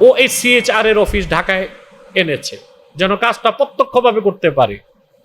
ও এই সিএচআর এর অফিস ঢাকায় এনেছে। যেন কাজটা প্রত্যক্ষভাবে করতে পারে।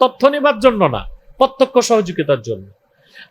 তথ্য নেবার জন্য না, প্রত্যক্ষ সহযোগিতার জন্য।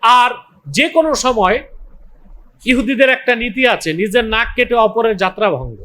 আর যে কোনো সময় ইহুদিদের একটা নীতি আছে, নিজের নাক কেটে অপরের যাত্রা ভঙ্গ।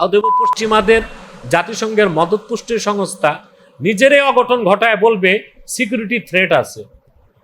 অতএব পশ্চিমাদের জাতিসংঘের মদত পুষ্টির সংস্থা নিজেরাই অঘটন ঘটায় বলবে সিকিউরিটি থ্রেট আছে।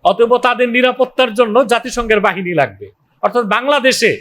অতএব তাদের নিরাপত্তার জন্য জাতিসংঘের বাহিনী লাগবে। অর্থাৎ বাংলাদেশে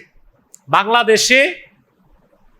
বাংলাদেশে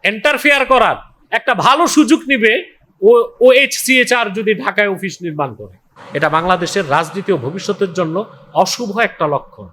এন্টারফেয়ার করার একটা ভালো সুযোগ নিবে ও ও ওএইচসিএচআর যদি ঢাকায় অফিস নির্মাণ করে। এটা বাংলাদেশের রাজনীতি ও ভবিষ্যতের জন্য অশুভ একটা লক্ষণ।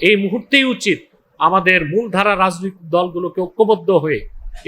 এই মুহূর্তেই উচিত আমাদের মূলধারা রাজনৈতিক দলগুলোকে ঐক্যবদ্ধ হয়ে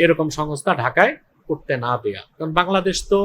এরকম সংস্থা ঢাকায় করতে না দেয়া। কারণ বাংলাদেশ তো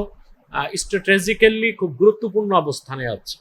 স্ট্র্যাটেজিক্যালি খুব গুরুত্বপূর্ণ অবস্থানে আছে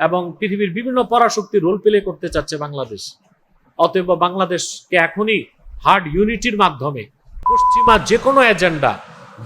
এবং পৃথিবীর বিভিন্ন পরাশক্তি রোল প্লে করতে চাচ্ছে বাংলাদেশ। অতএব বাংলাদেশকে এখনই হার্ড ইউনিটির মাধ্যমে পশ্চিমা যে কোনো এজেন্ডা,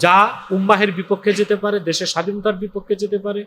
যা উম্মাহের বিপক্ষে যেতে পারে, দেশের স্বাধীনতার বিপক্ষে যেতে পারে,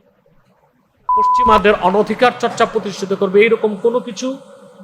পশ্চিমাদের অনধিকার চর্চা প্রতিষ্ঠিত করবে, এইরকম কোনো কিছু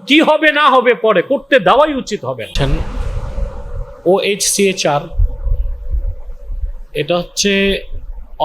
কি হবে, না হবে, পরে করতে দেওয়াই উচিত হবে ও এইচ সিএচআর এটা হচ্ছে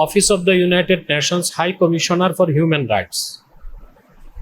office of the United Nations high commissioner for human rights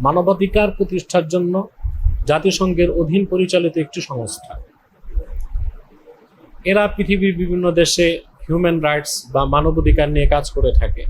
মানবাধিকার প্রতিষ্ঠার জন্য জাতিসংঘের অধীন পরিচালিত একটি সংস্থা। এরা পৃথিবীর বিভিন্ন দেশে হিউম্যান রাইটস বা মানবাধিকার নিয়ে কাজ করে থাকে।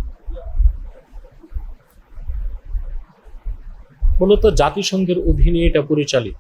মূলত জাতিসংঘের অধীনে এটা পরিচালিত।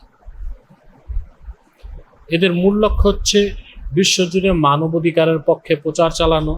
এদের মূল লক্ষ্য হচ্ছে বিশ্বজুড়ে মানবাধিকারের পক্ষে প্রচার চালানো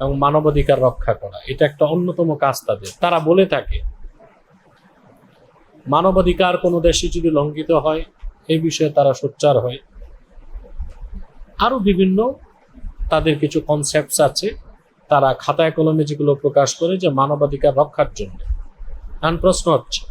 এবং মানবাধিকার রক্ষা করা। এটা একটা অন্যতম কাজ তাদের। তারা বলে থাকে, মানবাধিকার কোনো দেশে যদি লঙ্ঘিত হয়, এই বিষয়ে তারা সোচ্চার হয়। আরও বিভিন্ন তাদের কিছু কনসেপ্টস আছে। তারা খাতায় কলমে যেগুলো প্রকাশ করে যে মানবাধিকার রক্ষার জন্য। এখন প্রশ্ন হচ্ছে,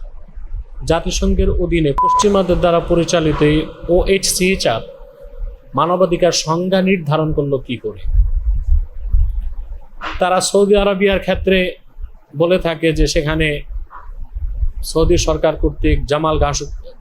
জাতিসংঘের অধীনে পশ্চিমাদের দ্বারা পরিচালিত ও এইচ সিএচআর মানবাধিকার সংজ্ঞা নির্ধারণ করল কি করে? তারা সৌদি আরবিয়ার ক্ষেত্রে বলে থাকে যে সেখানে সৌদি সরকার কর্তৃক জামাল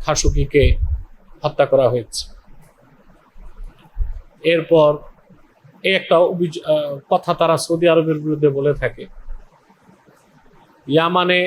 খাসুকিকে হত্যা করা হয়েছে। এরপর একটা কথা তারা সৌদি আরবের বিরুদ্ধে বলে থাকে। ইয়ামানে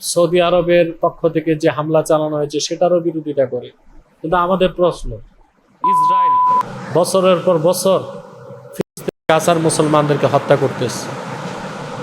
সৌদি আরবের পক্ষ থেকে যে হামলা চালানো হয়েছে, সেটারও বিরোধিতা করে। কিন্তু আমাদের প্রশ্ন, ইসরায়েল বছরের পর বছর গাজার মুসলমানদেরকে হত্যা করতেছে,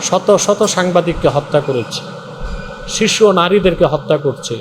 শত শত সাংবাদিককে হত্যা করেছে, শিশু নারীদেরকে হত্যা করছে,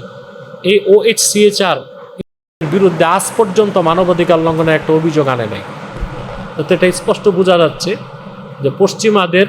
এই ও এইচ সিএচআর বিরুদ্ধে আজ পর্যন্ত মানবাধিকার লঙ্ঘনের একটা অভিযোগ আনে নাই। তো এটা স্পষ্ট বোঝা যাচ্ছে যে পশ্চিমাদের,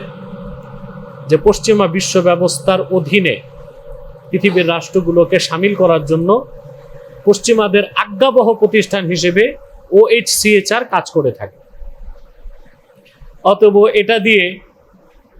যে পশ্চিমা বিশ্ব ব্যবস্থার অধীনে পৃথিবীর রাষ্ট্রগুলোকে সামিল করার জন্য পশ্চিমাদের আজ্ঞাবহ প্রতিষ্ঠান হিসেবে ও এইচ সিএচআর কাজ করে থাকে। অতএব এটা দিয়ে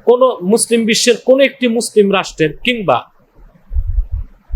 কোনো মুসলিম বিশ্বের কোনো একটি মুসলিম রাষ্ট্রের কিংবা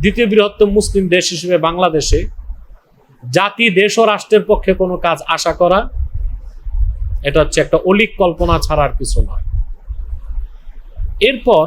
দ্বিতীয় বৃহত্তম মুসলিম দেশ হিসেবে বাংলাদেশে জাতি, দেশ ও রাষ্ট্রের পক্ষে কোনো কাজ আশা করা, এটা হচ্ছে একটা অলিক কল্পনা ছাড়ার কিছু নয়। এরপর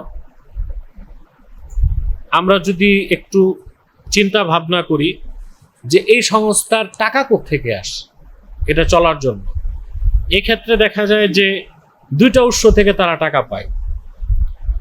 আমরা যদি একটু চিন্তা ভাবনা করি যে এই সংস্থার টাকা থেকে আসে, এটা চলার জন্য। এক্ষেত্রে দেখা যায় যে দুইটা উৎস থেকে তারা টাকা পায়।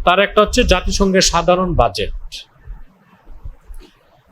তার একটা হচ্ছে জাতিসংঘের সাধারণ বাজেট।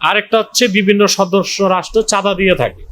আরেকটা হচ্ছে বিভিন্ন সদস্য রাষ্ট্র চাঁদা দিয়ে থাকে।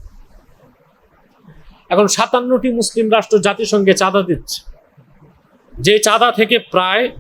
এখন সাতান্নটি মুসলিম রাষ্ট্র জাতিসংঘে চাঁদা দিচ্ছে। যে চাঁদা থেকে প্রায়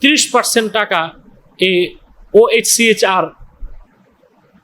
ত্রিশ পার্সেন্ট টাকা এই এইচসিএচআর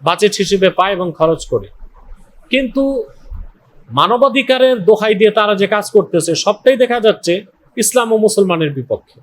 বাজেট হিসেবে পায় এবং খরচ করে। কিন্তু মানবাধিকারের দোহাই দিয়ে তারা যে কাজ করতেছে, সবটাই দেখা যাচ্ছে ইসলাম ও মুসলমানের বিপক্ষে।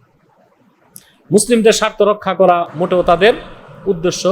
মুসলিমদের স্বার্থ রক্ষা করা মোটেও তাদের উদ্দেশ্য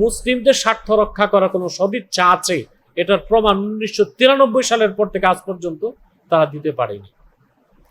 মুসলিমদের স্বার্থ রক্ষা করার কোনো সদিচ্ছা আছে, এটার প্রমাণ উনিশশো তিরানব্বই সালের পর থেকে আজ পর্যন্ত তারা দিতে পারেনি।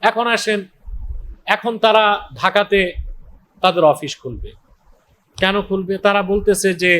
এখন আসেন, এখন তারা ঢাকাতে তাদের অফিস খুলবে। কেন খুলবে? তারা বলতেছে যে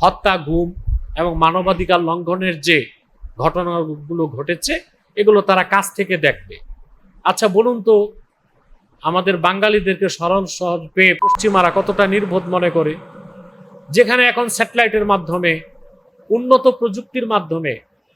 হত্যা, গুম এবং মানবাধিকার লঙ্ঘনের যে ঘটনাগুলো ঘটেছে, এগুলো তারা কাছ থেকে দেখবে। আচ্ছা বলুন তো, আমাদের বাঙালিদেরকে স্মরণ সহজ পেয়ে পশ্চিমারা কতটা নির্বোধ মনে করে? যেখানে এখন স্যাটেলাইটের মাধ্যমে, উন্নত প্রযুক্তির মাধ্যমে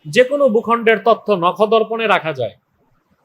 যে কোনো ভূখণ্ডের তথ্য নখদর্পণে রাখা যায়,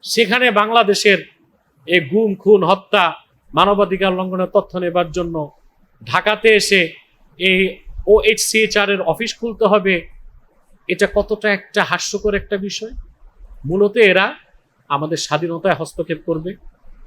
সেখানে বাংলাদেশের এই গুম, খুন, হত্যা, মানবাধিকার লঙ্ঘনের তথ্য নেবার জন্য ঢাকাতে এসে এই ওএইচসিএচআর এর অফিস খুলতে হবে, এটা কতটা একটা হাস্যকর একটা বিষয়? মূলত এরা আমাদের স্বাধীনতায় হস্তক্ষেপ করবে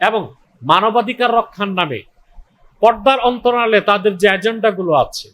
এবং মানবাধিকার রক্ষার নামে পর্দার অন্তরালে তাদের যে এজেন্ডাগুলো আছে,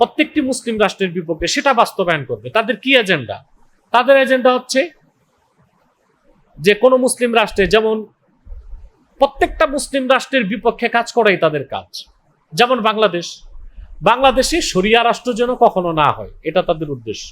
প্রত্যেকটি মুসলিম রাষ্ট্রের বিপক্ষে সেটা বাস্তবায়ন করবে। তাদের কি এজেন্ডা? তাদের এজেন্ডা হচ্ছে যে কোনো মুসলিম রাষ্ট্রে যেমন প্রত্যেকটা মুসলিম রাষ্ট্রের বিপক্ষে কাজ করাই তাদের কাজ। যেমন বাংলাদেশ। বাংলাদেশে শরিয়া রাষ্ট্র যেন কখনো না হয়, এটা তাদের উদ্দেশ্য।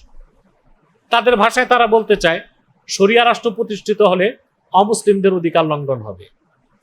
তাদের ভাষায় তারা বলতে চায়, শরিয়া রাষ্ট্র প্রতিষ্ঠিত হলে অমুসলিমদের অধিকার লঙ্ঘন হবে।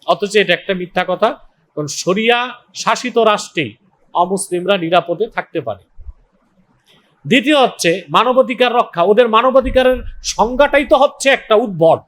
অথচ এটা একটা মিথ্যা কথা। কারণ শরিয়া শাসিত রাষ্ট্রেই অমুসলিমরা নিরাপদে থাকতে পারে। দ্বিতীয় হচ্ছে মানবাধিকার রক্ষা। ওদের মানবাধিকারের সংজ্ঞাটাই তো হচ্ছে একটা উদ্ভট।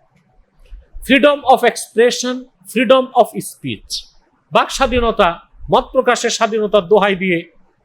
Freedom of expression freedom of speech বাক স্বাধীনতা, মত প্রকাশের স্বাধীনতার দোহাই দিয়ে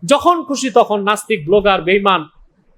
যখন খুশি তখন নাস্তিক, ব্লগার, বেইমান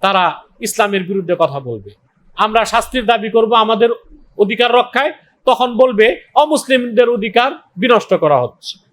তারা ইসলামের বিরুদ্ধে কথা বলবে। আমরা শাস্তির দাবি করব আমাদের অধিকার রক্ষায়, তখন বলবে অমুসলিমদের অধিকার বিনষ্ট করা হচ্ছে।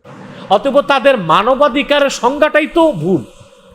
অতএব তাদের মানবাধিকারের সংজ্ঞাটাই তো ভুল,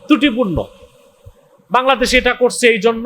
ত্রুটিপূর্ণ। বাংলাদেশ এটা করছে এই জন্য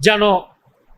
যেন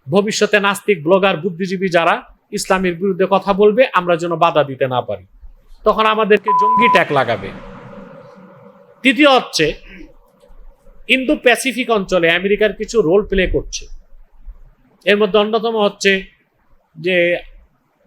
ভবিষ্যতে নাস্তিক, ব্লগার, বুদ্ধিজীবী যারা ইসলামের বিরুদ্ধে কথা বলবে, আমরা যেন বাধা দিতে না পারি। তখন আমাদেরকে জঙ্গি ট্যাগ লাগাবে। তৃতীয় হচ্ছে ইন্দো প্যাসিফিক অঞ্চলে আমেরিকার কিছু রোল প্লে করছে। এর মধ্যে অন্যতম হচ্ছে যে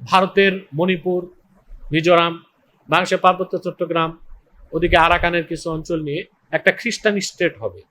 ভারতের মণিপুর, মিজোরাম বাংলাদেশের পার্বত্য চট্টগ্রাম, ওদিকে আরাকানের কিছু অঞ্চল নিয়ে একটা খ্রিস্টান স্টেট হবে।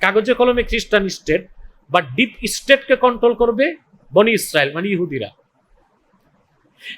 কাগজে কলমে খ্রিস্টান স্টেট বা ডিপ স্টেটকে কন্ট্রোল করবে বনি ইসরায়েল মানে ইহুদিরা।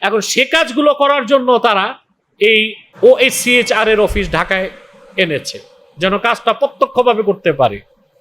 এখন সে কাজগুলো করার জন্য তারা এই ওএসিএইচআর এর অফিস ঢাকায় এনেছে। যেন কাজটা প্রত্যক্ষভাবে করতে পারে।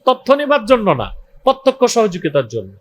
তথ্য নেবার জন্য না, প্রত্যক্ষ সহযোগিতার জন্য।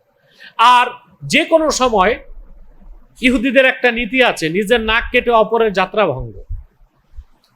আর যে কোনো সময় ইহুদিদের একটা নীতি আছে, নিজের নাক কেটে অপরের যাত্রা ভঙ্গ।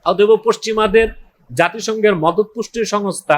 অতএব পশ্চিমাদের জাতিসংঘের মদত পুষ্টির সংস্থা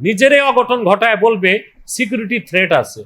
নিজেরাই অঘটন ঘটায় বলবে সিকিউরিটি থ্রেট আছে।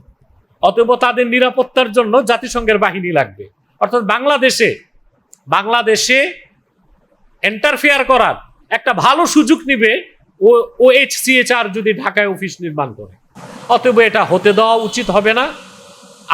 অতএব তাদের নিরাপত্তার জন্য জাতিসংঘের বাহিনী লাগবে। অর্থাৎ বাংলাদেশে বাংলাদেশে এন্টারফেয়ার করার একটা ভালো সুযোগ নিবে ও ওএইচসিএচআর যদি ঢাকায় অফিস নির্মাণ করে। অতএব এটা হতে দেওয়া উচিত হবে না।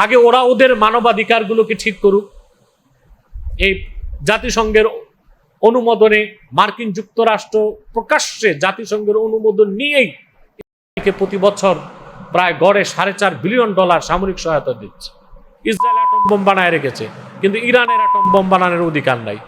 আগে ওরা ওদের মানবাধিকারগুলোকে ঠিক করুক। এই জাতিসংঘের অনুমোদনে মার্কিন যুক্তরাষ্ট্র প্রকাশ্যে জাতিসংঘের অনুমোদন নিয়েই প্রতি বছর প্রায় গড়ে সাড়ে চার বিলিয়ন ডলার সামরিক সহায়তা দিচ্ছে। ইসরায়েল অ্যাটম বোম বানায় রেখেছে, কিন্তু ইরানের অ্যাটম বোম বানানোর অধিকার নাই।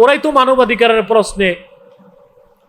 ওরাই তো মানবাধিকারের প্রশ্নে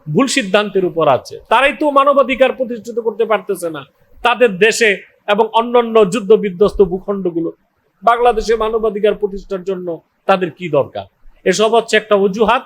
ভুল সিদ্ধান্তের উপর আছে। তারাই তো মানবাধিকার প্রতিষ্ঠিত করতে পারতেছে না। তাদের দেশে এবং অন্যান্য যুদ্ধ বিধ্বস্ত ভূখণ্ডগুলো বাংলাদেশে মানবাধিকার প্রতিষ্ঠার জন্য তাদের কি দরকার? এসব হচ্ছে একটা অজুহাত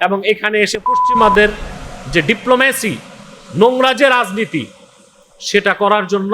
এবং এখানে এসে পশ্চিমাদের যে ডিপ্লোমেসি নোংরা যে রাজনীতি, সেটা করার জন্য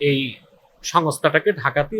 এই সংস্থাটাকে ঢাকাতে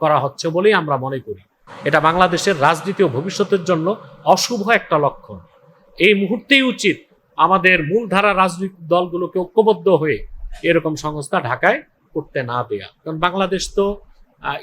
করা হচ্ছে বলেই আমরা মনে করি। এটা বাংলাদেশের রাজনীতি ও ভবিষ্যতের জন্য অশুভ একটা লক্ষণ। এই মুহূর্তেই উচিত আমাদের মূলধারা রাজনৈতিক দলগুলোকে ঐক্যবদ্ধ হয়ে এরকম সংস্থা ঢাকায় করতে না দেয়া কারণ বাংলাদেশ তো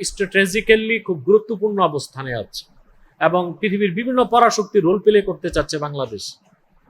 স্ট্র্যাটেজিক্যালি খুব গুরুত্বপূর্ণ অবস্থানে আছে এবং পৃথিবীর বিভিন্ন পরাশক্তি রোল প্লে করতে চাচ্ছে বাংলাদেশ।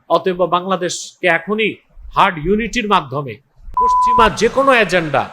অতএব বাংলাদেশকে এখনই হার্ড ইউনিটির মাধ্যমে পশ্চিমা যে কোনো এজেন্ডা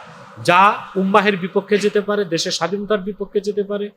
যা উম্মাহের বিপক্ষে যেতে পারে, দেশের স্বাধীনতার বিপক্ষে যেতে পারে,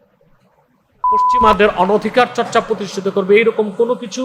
পশ্চিমাদের অনধিকার চর্চা প্রতিষ্ঠিত করবে, এইরকম কোনো কিছু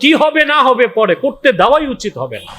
কি হবে না হবে পরে করতে দেওয়াই উচিত হবে না।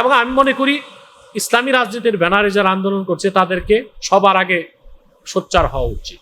এবং আমি মনে করি ইসলামী রাজনীতির ব্যানারে যারা আন্দোলন করছে, তাদেরকে সবার আগে সোচ্চার হওয়া উচিত।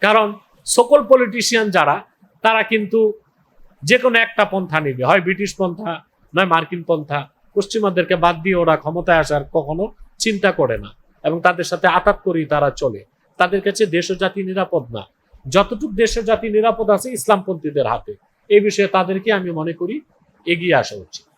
কারণ সকল পলিটিশিয়ান যারা, তারা কিন্তু যে কোনো একটা পন্থা নেবে। হয় ব্রিটিশ পন্থা, নয় মার্কিন পন্থা, পশ্চিমাদেরকে বাদ দিয়ে ওরা ক্ষমতায় আসার কখনো চিন্তা করে না। এবং তাদের সাথে আতাত করেই তারা চলে। তাদের কাছে দেশ জাতি নিরাপদ না। যতটুকু দেশ জাতি নিরাপদ আছে, ইসলামপন্থীদের হাতে। এই বিষয়ে তাদেরকে আমি মনে করি এগিয়ে আসা উচিত।